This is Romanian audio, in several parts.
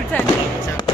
不是暂停一下。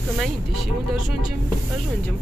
mișcă înainte și unde ajungem, ajungem.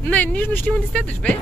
Noi nici nu știu unde să te duci, vezi?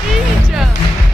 Egypt.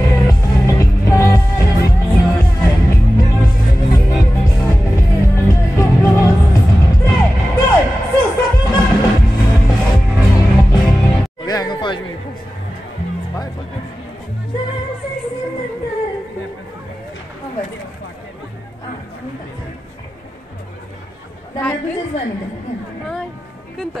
Dar ne aduceți aminte. Ia. Hai, cântă.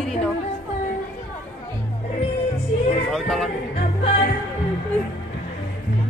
Irino. S-a uitat la mine.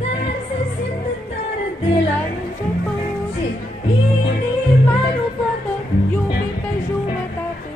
Dar se simte tare de la început Și inima nu poate iubi pe jumătate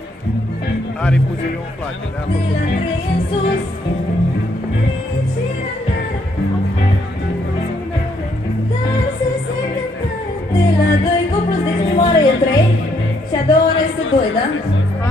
Are buzele umflate, de De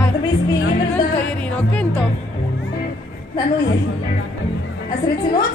trebui să fie invers, Cântă, dar, Irino, cântă. dar nu e Ați reținut?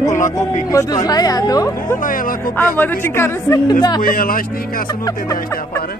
Acolo la copii. Mă duci la ea, nu? Nu la ea, la copii. A, mă duci în carusel, Îți da. pui ăla, știi, ca să nu te dea ăștia afară.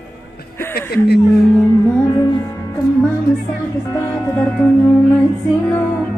Că m-am lăsat pe spate, dar tu nu m-ai ținut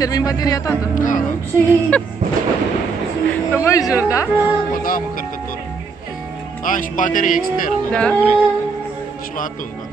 Termin bateria, tată. Da, da. Și Nu mă jur, da? Mă, da, am încărcător. Am și baterie externă. Da? dacă vrei. Și la tot, da.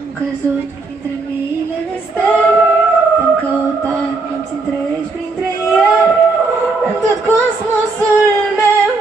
Am căzut printre miile de stele Te-am căutat nopți întregi printre ele În tot cosmosul meu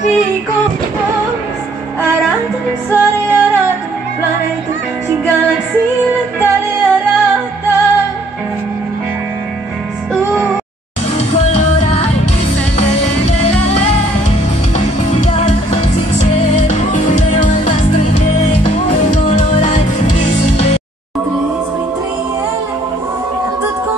Fii compus Arată-mi soare,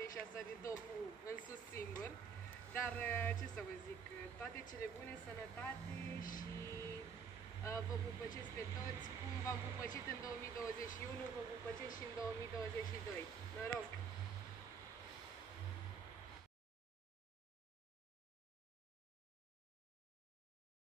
și o șampanie și a sărit dopul în sus singur. Dar uh, ce să vă zic, toate cele bune, sănătate și uh, vă pupăcesc pe toți. Cum v-am pupăcit în 2021, vă pupăcesc și în 2022. Noroc!